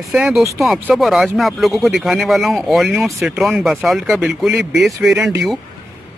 ऐसे हैं दोस्तों, आप सब और आज मैं आप लोगों को दिखाने वाला हूँ ऑल न्यू सिट्रॉन बसाल्ट का बिल्कुल ही बेस वेरिएंट यू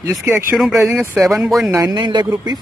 जिसकी एक्शोरूम प्राइसिंग है seven point nine nine lakh rupees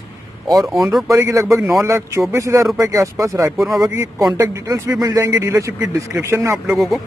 और ऑन रोड पड़ेगी लगभग नौ लाख चौबीस हज़ार रुपए के आसपास रायपुर में, बाकी कॉन्टेक्ट डिटेल्स भी मिल जाएँगे डीलरशिप की डिस्क्रिप्शन में आप लोगों को।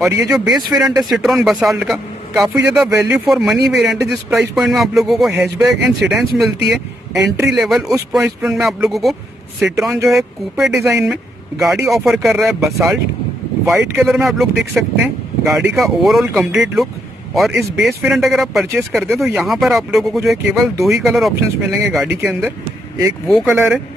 और ये जो बेस वेरियंट है सिट्रॉन बसाल्ट का, काफ़ी ज़्यादा वैल्यू फॉर मनी वेरियंट है, जिस प्राइस पॉइंट में आप लोगों को हैचबैक एंड सिडेंस मिलती है एंट्री लेवल उस प्राइस पॉइंट में आप लोगों को सिट्रॉन जो है कूपे डिज़ाइन में गाड़ी ऑफ़र कर रहा है बसाल्ट व्हाइट कलर में आप लोग देख सकते हैं। गाड़ी का ओवरऑल कंप्लीट लुक और इस बेस वेरिएंट अगर आप परचेस करते हैं तो यहाँ पर आप लोगों को जो है केवल दो ही कलर ऑप्शंस मिलेंगे गाड़ी के अंदर। एक वो कलर है,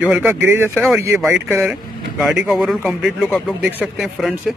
जो हल्का ग्रे जैसा है, और ये व्हाइट कलर है। गाड़ी का ओवरऑल कंप्लीट लुक आप लोग देख सकते हैं फ्रंट से।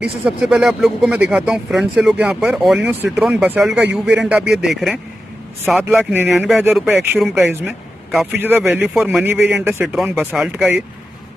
इसे सबसे पहले आप लोगों को मैं दिखाता हूँ फ्रंट से लोग यहाँ पर। ऑल न्यू सिट्रॉन बसाल्ट का यू वेरियंट आप ये देख रहे हैं। सात लाख निन्यानवे हज़ार रुपए एक्शोरूम प्राइस में। काफ़ी ज़्यादा वैल्यू फॉर मनी वेरियंट है सिट्रॉन बसाल्ट का ये।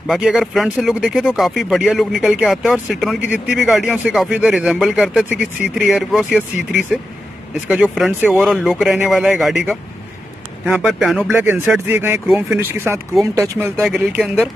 बाकी अगर फ्रंट से लुक देखे तो काफ़ी बढ़िया लुक निकल के आता है और सिट्रोन की जितनी भी गाड़ियाँ उसे काफ़ी ज़्यादा रिजेंबल करता है, जैसे कि सी थ्री एयरक्रॉस या सी थ्री से। इसका जो फ्रंट से ओवरऑल लुक रहने वाला है गाड़ी का। यहाँ पर पियानो ब्लैक इंसर्ट दिए गए क्रोम फिनिश के साथ क्रोम टच मिलता है ग्रिल के अंदर।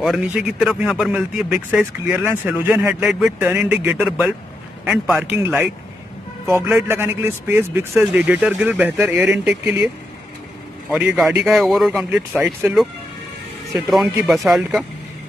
और नीचे की तरफ़ यहाँ पर मिलती है big size clear line halogen headlight with turn indicator bulb and parking light fog light लगाने के लिए space big size radiator grill बेहतर एयर इनटेक के लिए। और ये गाड़ी का है ओवरऑल कंप्लीट साइड से लुक सिट्रॉन की बसाल्ट का।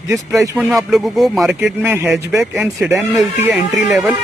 जिस प्राइस पॉइंट में आप लोगों को मार्केट में हैचबैक एंड सिडेन मिलती है एंट्री लेवल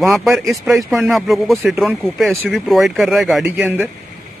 वहाँ पर इस प्राइस पॉइंट में आप लोगों को सिट्रॉन कूपे एसयूवी प्रोवाइड कर रहा है गाड़ी के अंदर।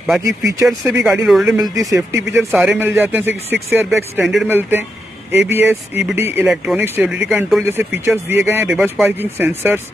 बाकी फीचर्स से भी गाड़ी लोडेड मिलती है। सेफ्टी फीचर सारे मिल जाते हैं। सिक्स एयर बैग स्टैंडर्ड मिलते हैं। ABS EBD electronic stability control जैसे फीचर्स दिए गए हैं। रिवर्स पार्किंग सेंसर्स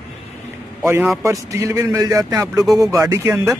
और यहाँ पर स्टील व्हील मिल जाते हैं आप लोगों को गाड़ी के अंदर,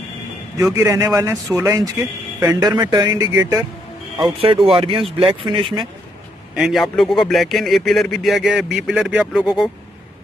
जो कि रहने वाले हैं 16 इंच के। फेंडर में टर्न इंडिकेटर आउटसाइड ओ ब्लैक फिनिश में। एंड आप लोगों का ब्लैक एंड ए पिलर भी दिया गया है, बी पिलर भी आप लोगों को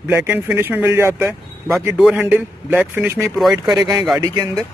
ब्लैक एंड फिनिश में मिल जाता है। बाकी डोर हैंडल ब्लैक फिनिश में ही प्रोवाइड करे गए गाड़ी के अंदर।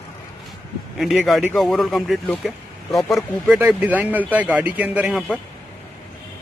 एंड ये गाड़ी का ओवरऑल कंप्लीट लुक है। प्रॉपर कूपे टाइप डिज़ाइन मिलता है गाड़ी के अंदर यहाँ पर।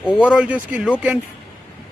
ओवरऑल जो इसकी लुक एंड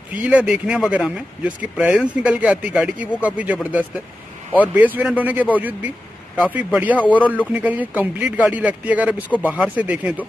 फील है देखने वगैरह में, जो इसकी प्रेजेंस निकल के आती है गाड़ी की, वो काफ़ी ज़बरदस्त है। और बेस वेरियंट होने के बावजूद भी काफ़ी बढ़िया ओवरऑल लुक निकल के कंप्लीट गाड़ी लगती है। अगर आप इसको बाहर से देखें तो।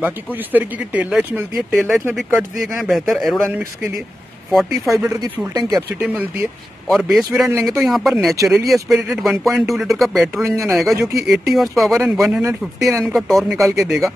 बाकी कुछ इस तरीके की टेल लाइट्स मिलती है। टेल लाइट्स में भी कट दिए गए हैं बेहतर एरोडाइनमिक्स के लिए। 45 लीटर की फ्यूल टैंक कैपेसिटी मिलती है। और बेस वेरिएंट लेंगे तो यहाँ पर नेचुरली एस्पिरेटेड 1.2 लीटर का पेट्रोल इंजन आएगा, जो कि 80 हॉर्स पावर एंड 115 एनएम का टॉर्क निकाल के देगा।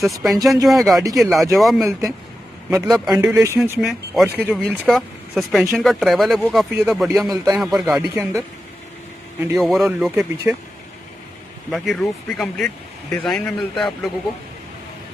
सस्पेंशन जो है गाड़ी के लाजवाब मिलते हैं। मतलब अंडुलेशन में और इसके जो व्हील्स का सस्पेंशन का ट्रेवल है, वो काफ़ी ज़्यादा बढ़िया मिलता है यहाँ पर गाड़ी के अंदर। एंड ये ओवरऑल लुक है पीछे। बाकी रूफ भी कंप्लीट डिज़ाइन में मिलता है आप लोगों को।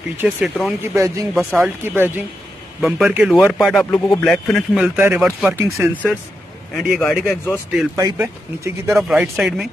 पीछे सिट्रॉन की बैजिंग बसाल्ट की बैजिंग बम्पर के लोअर पार्ट आप लोगों को ब्लैक फिनिश मिलता है रिवर्स पार्किंग सेंसर्स एंड ये गाड़ी का एग्जॉस्ट टेल पाइप है, नीचे की तरफ़ राइट साइड में।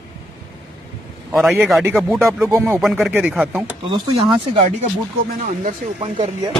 और आइए गाड़ी का बूट आप लोगों को मैं ओपन करके दिखाता हूँ। तो दोस्तों, यहाँ से गाड़ी का बूट को मैंने अंदर से ओपन कर लिया।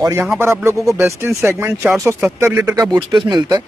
और यहाँ पर आप लोगों को बेस्ट इन सेगमेंट 470 लीटर का बूट स्पेस मिलता है।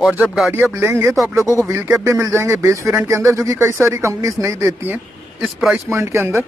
और जब गाड़ी आप लेंगे तो आप लोगों को व्हील कैप भी मिल जाएँगे बेस वेरिएंट के अंदर, जो कि कई सारी कंपनीज़ नहीं देती हैं। इस प्राइस पॉइंट के अंदर।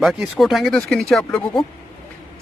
बाकी इसको उठाएँगे तो इसके नीचे आप लोगों को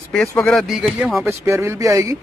स्पेस वगैरह दी गई है, वहाँ पे स्पेयर व्हील भी आएगी।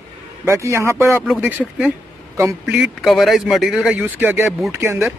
बाकी यहाँ पर आप लोग देख सकते हैं कंप्लीट कवराइज मटेरियल का यूज़ किया गया है बूट के अंदर।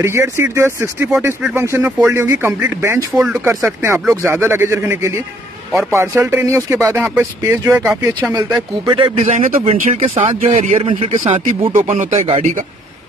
रियर सीट जो है सिक्सटी फोर्टी स्प्लिट फ़ंक्शन में फोल्ड होगी कंप्लीट बेंच फोल्ड कर सकते हैं आप लोग ज़्यादा लगेज रखने के लिए। और पार्सल ट्रेन है उसके बाद यहाँ पे स्पेस जो है काफ़ी अच्छा मिलता है। कूपे टाइप डिज़ाइन है तो विंडशील्ड के साथ जो है रियर विंडशील्ड के साथ ही बूट ओपन होता है गाड़ी का।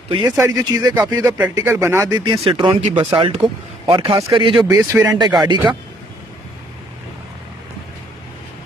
तो ये सारी जो चीज़ें काफ़ी ज़्यादा प्रैक्टिकल बना देती हैं सिट्रॉन की बसाल्ट को। और खासकर ये जो बेस वेरिएंट है गाड़ी का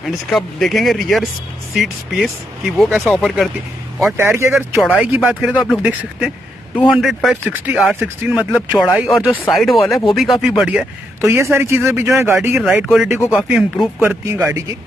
एंड इसका देखेंगे रियर सीट स्पेस कि वो कैसा ऑफ़र करती। और टायर की अगर चौड़ाई की बात करें तो आप लोग देख सकते हैं 200 560 R16 मतलब चौड़ाई और जो साइड वॉल है वो भी काफ़ी बढ़िया है। तो ये सारी चीज़ें भी जो है गाड़ी की राइड क्वालिटी को काफ़ी इंप्रूव करती हैं गाड़ी की।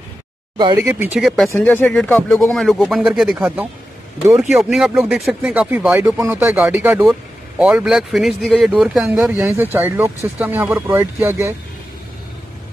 गाड़ी के पीछे के पैसेंजर साइड गेट का आप लोगों को मैं लुक ओपन करके दिखाता हूँ। डोर की ओपनिंग आप लोग देख सकते हैं, काफ़ी वाइड ओपन होता है गाड़ी का डोर ऑल ब्लैक फिनिश दी गई है डोर के अंदर। यहीं से चाइल्ड लॉक सिस्टम यहाँ पर प्रोवाइड किया गया है।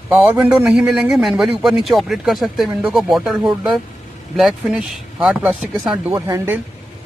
पावर विंडो नहीं मिलेंगे मैनुअली ऊपर नीचे ऑपरेट कर सकते हैं। विंडो को bottle holder black finish hard plastic के साथ डोर हैंडल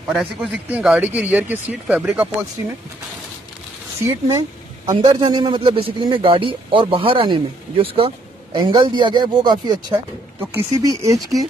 और ऐसी कुछ दिखती है। गाड़ी की रियर की सीट फैब्रिक अपॉल्स्ट्री में। सीट में अंदर जाने में मतलब बेसिकली में गाड़ी और बाहर आने में जो उसका एंगल दिया गया है, वो काफ़ी अच्छा है। तो किसी भी एज की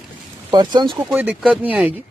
पर्सन को कोई दिक्कत नहीं आएगी।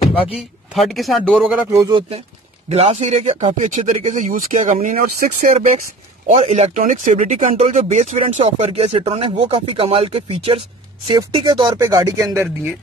बाकी थर्ड के साथ डोर वगैरह क्लोज होते हैं। ग्लास एरिया काफ़ी अच्छे तरीके से यूज़ किया कंपनी ने और सिक्स एयर बैग्स और इलेक्ट्रॉनिक स्टेबिलिटी कंट्रोल जो बेस वेरियंट से ऑफ़र किया सिट्रोन ने, वो काफ़ी कमाल के फीचर्स सेफ्टी के तौर पे गाड़ी के अंदर दिए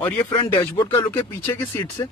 और ये फ्रंट डैशबोर्ड का लुक है पीछे की सीट से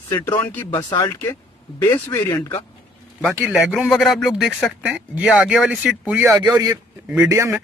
सिट्रॉन की बसाल्ट के बेस वेरिएंट का। बाकी लेगरूम वगैरह आप लोग देख सकते हैं, ये आगे वाली सीट पूरी आगे और ये मीडियम है।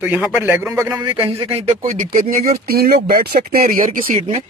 तो यहाँ पर लेगरूम वगैरह में भी कहीं से कहीं तक कोई दिक्कत नहीं है और तीन लोग बैठ सकते हैं रियर की सीट में।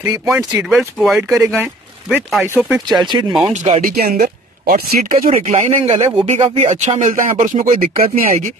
Three point seat belt provide करे गए with Isofix child seat mount गाड़ी के अंदर। और सीट का जो रिक्लाइन एंगल है, वो भी काफ़ी अच्छा मिलता है यहाँ पर, उसमें कोई दिक्कत नहीं आएगी।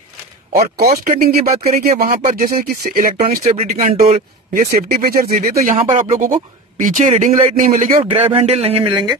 और कॉस्ट कटिंग की बात करें कि वहाँ पर जैसे कि इलेक्ट्रॉनिक स्टेबिलिटी कंट्रोल ये सेफ्टी फीचर दे तो यहाँ पर आप लोगों को पीछे रीडिंग लाइट नहीं मिलेगी और ग्रैब हैंडल नहीं मिलेंगे।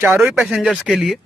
चारों ही पैसेंजर्स के लिए।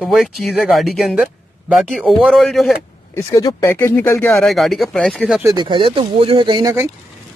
तो वो एक चीज़ है गाड़ी के अंदर। बाकी ओवरऑल जो है, इसका जो पैकेज निकल के आ रहा है, गाड़ी का प्राइस के हिसाब से देखा जाए तो वो जो है कहीं ना कहीं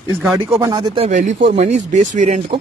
इस गाड़ी को बना देता है वैल्यू फॉर मनी इस बेस वेरिएंट को।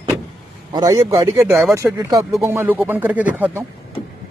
और आइए गाड़ी के ड्राइवर साइड गेट का आप लोगों को मैं लुक ओपन करके दिखाता हूँ।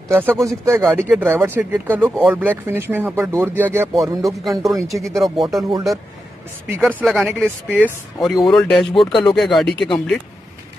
तो ऐसा कुछ दिखता है, गाड़ी के ड्राइवर साइड गेट का लुक ऑल ब्लैक फिनिश में यहाँ पर डोर दिया गया पावर विंडो की कंट्रोल नीचे की तरफ़ बॉटल होल्डर स्पीकर्स लगाने के लिए स्पेस और ये ओवरऑल डैशबोर्ड का लुक है गाड़ी के कंप्लीट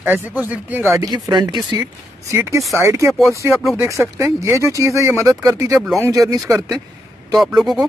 ऐसी कुछ दिखती है गाड़ी की फ्रंट की सीट सीट की साइड की अपोजिट आप लोग देख सकते हैं। ये जो चीज़ है, ये मदद करती है जब लॉन्ग जर्नीज करते हैं तो आप लोगों को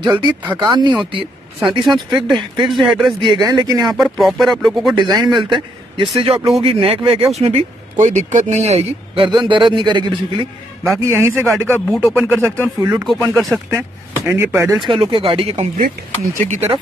जल्दी थकान नहीं होती है। साथ ही साथ फिक्स्ड हेडरेस दिए गए हैं, लेकिन यहाँ पर प्रॉपर आप लोगों को डिज़ाइन मिलता है। जिससे जो आप लोगों की नेक वेक है, उसमें भी कोई दिक्कत नहीं आएगी। गर्दन दर्द नहीं करेगी बेसिकली बाकी यहीं से गाड़ी का बूट ओपन कर सकते हैं फ्यूल को ओपन कर सकते हैं। एंड ये पैडल्स का लुक है गाड़ी के कंप्लीट नीचे की तरफ़।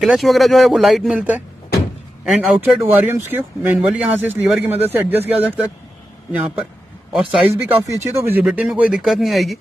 क्लच वगैरह जो है, वो लाइट मिलता है। एंड आउटसाइड वारियम्स के मैनुअली यहाँ से इस लीवर की मदद से एडजस्ट किया जा सकता है यहाँ पर। और साइज़ भी काफ़ी अच्छी है तो विजिबिलिटी में कोई दिक्कत नहीं आएगी।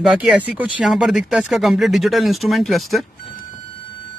बाकी ऐसी कुछ यहाँ पर दिखता है, इसका complete digital instrument cluster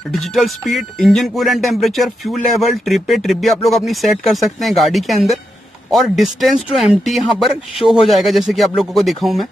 digital speed, engine coolant temperature, fuel level, trip trip भी आप लोग अपनी सेट कर सकते हैं गाड़ी के अंदर। और डिस्टेंस टू एम टी यहाँ पर शो हो जाएगा, जैसे कि आप लोगों को दिखाऊँ मैं।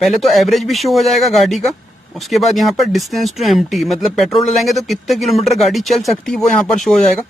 पहले तो एवरेज भी शो हो जाएगा गाड़ी का, उसके बाद यहाँ पर डिस्टेंस टू एमटी मतलब पेट्रोल डालेंगे तो कितने किलोमीटर गाड़ी चल सकती है, वो यहाँ पर शो हो जाएगा।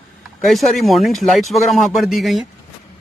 कई सारी मॉर्निंग लाइट्स वगैरह वहाँ पर दी गई हैं।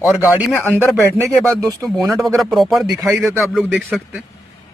और गाड़ी में अंदर बैठने के बाद दोस्तों बोनट वगैरह प्रॉपर दिखाई देता है, आप लोग देख सकते हैं।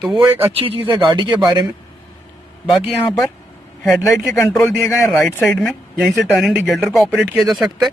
तो वो एक अच्छी चीज़ है गाड़ी के बारे में। बाकी यहाँ पर हेडलाइट के कंट्रोल दिए गए हैं राइट साइड में, यहीं से टर्न इंडिकेटर को ऑपरेट किया जा सकता है,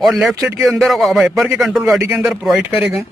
और लेफ़्ट साइड के अंदर वाइपर के कंट्रोल गाड़ी के अंदर प्रोवाइड करे गए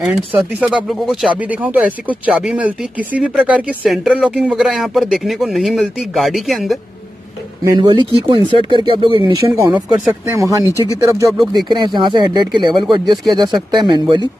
एंड साथ ही साथ आप लोगों को चाबी दिखाऊँ तो ऐसी कुछ चाबी मिलती, किसी भी प्रकार की सेंट्रल लॉकिंग वगैरह यहाँ पर देखने को नहीं मिलती गाड़ी के अंदर। मैनुअली की को इंसर्ट करके आप लोग इग्निशन को ऑन ऑफ़ कर सकते हैं। वहाँ नीचे की तरफ़ जो आप लोग देख रहे हैं, जहाँ से हेडलाइट के लेवल को एडजस्ट किया जा सकता है मैनुअली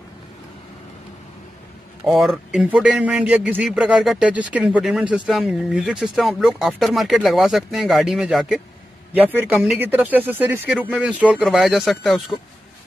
और इन्फोटेनमेंट या किसी भी प्रकार का touch screen infotainment system music system आप लोग आफ्टर मार्केट लगवा सकते हैं गाड़ी में जाके, या फिर कंपनी की तरफ़ से एसेसरीज के रूप में भी इंस्टॉल करवाया जा सकता है उसको।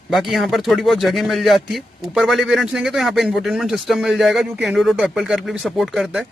बाकी यहाँ पर थोड़ी बहुत जगह मिल जाती है। ऊपर वाले वेरियंट्स लेंगे तो यहाँ पे इन्फोटेनमेंट सिस्टम मिल जाएगा, जो कि एंड्रॉइड ऑटो एप्पल कारप्ले भी सपोर्ट करता है।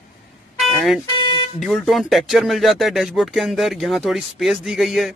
एंड ड्यूल टोन टेक्चर मिल जाता है डैशबोर्ड के अंदर। यहाँ थोड़ी स्पेस दी गई है।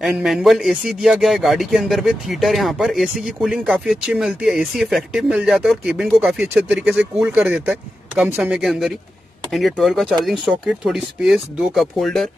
एंड मैनुअल एसी दिया गया है, गाड़ी के अंदर विथ थीटर यहाँ पर एसी की कूलिंग काफ़ी अच्छी मिलती है एसी इफ़ेक्टिव मिल जाता है और केबिन को काफ़ी अच्छे तरीके से कूल कर देता है, कम समय के अंदर ही। एंड ये ट्वेल्व का चार्जिंग सॉकेट थोड़ी स्पेस दो कप होल्डर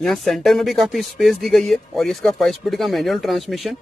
यहाँ सेंटर में भी काफ़ी स्पेस दी गई है और इसका फाइव स्पीड का मैनुअल ट्रांसमिशन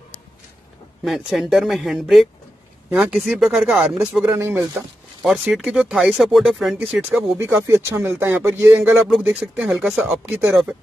सेंटर में हैंड ब्रेक यहाँ किसी प्रकार का आर्मरेस्ट वगैरह नहीं मिलता। और सीट की जो थाई सपोर्ट है फ्रंट की सीट्स का, वो भी काफ़ी अच्छा मिलता है, यहाँ पर ये एंगल आप लोग देख सकते हैं, हल्का सा अप की तरफ़ है।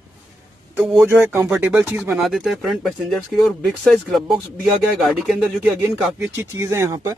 तो वो जो है कंफर्टेबल चीज़ बना देता है फ्रंट पैसेंजर्स के लिए और बिग साइज़ ग्लब बॉक्स दिया गया है गाड़ी के अंदर, जो कि अगेन काफ़ी अच्छी चीज़ है यहाँ पर।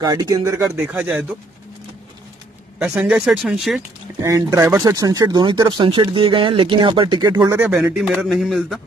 गाड़ी के अंदर अगर देखा जाए तो। Passenger seat sunshade and driver seat sunshade दोनों तरफ़ सनशेड दिए गए हैं, लेकिन यहाँ पर टिकट होल्डर या वैनिटी मिरर नहीं मिलता।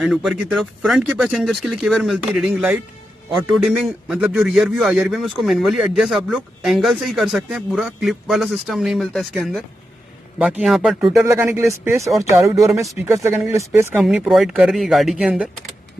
एंड ऊपर की तरफ़ फ्रंट के पैसेंजर्स के लिए केवल मिलती रीडिंग लाइट ऑटो डिमिंग मतलब जो रियर व्यू आयर व्यू में उसको मैनुअली एडजस्ट आप लोग एंगल से ही कर सकते हैं। पूरा क्लिप वाला सिस्टम नहीं मिलता इसके अंदर। बाकी यहाँ पर ट्विटर लगाने के लिए स्पेस और चारों डोर में स्पीकर लगाने के लिए स्पेस कंपनी प्रोवाइड कर रही है गाड़ी के अंदर,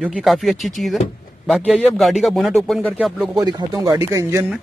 जो कि काफ़ी अच्छी चीज़ है। बाकी आइए अब गाड़ी का बोनट ओपन करके आप लोगों को दिखाता हूँ गाड़ी का इंजन में।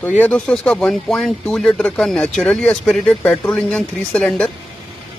तो ये दोस्तों इसका 1.2 लीटर का naturally aspirated petrol engine three cylinder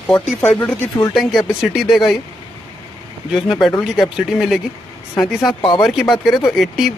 45 litre की फ्यूल टैंक कैपेसिटी देगा ये, जो इसमें पेट्रोल की कैपेसिटी मिलेगी। साथ ही साथ पावर की बात करें तो 80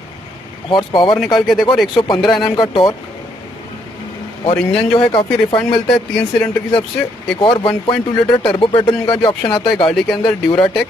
हॉर्स पावर निकाल के देगा और 115 एनएम का टॉर्क और इंजन जो है काफ़ी रिफाइंड मिलता है, तीन सिलेंडर की सबसे। एक और 1.2 लीटर टर्बो पेट्रोल का भी ऑप्शन आता है गाड़ी के अंदर ड्यूराटेक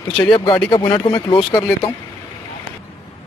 तो चलिए अब गाड़ी का बुनट को मैं क्लोज कर लेता हूँ।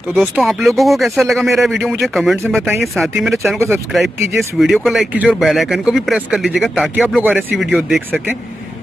तो दोस्तों, आप लोगों को कैसा लगा मेरा वीडियो मुझे कमेंट्स में बताइए। साथ ही मेरे चैनल को सब्सक्राइब कीजिए। इस वीडियो को लाइक कीजिए और बेल आइकन को भी प्रेस कर लीजिएगा ताकि आप लोग और ऐसी वीडियो देख सकें।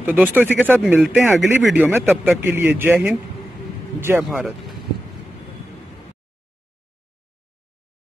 तो दोस्तों, इसी के साथ मिलते हैं अगली वीडियो में। तब तक के लिए जय हिंद, जय भारत।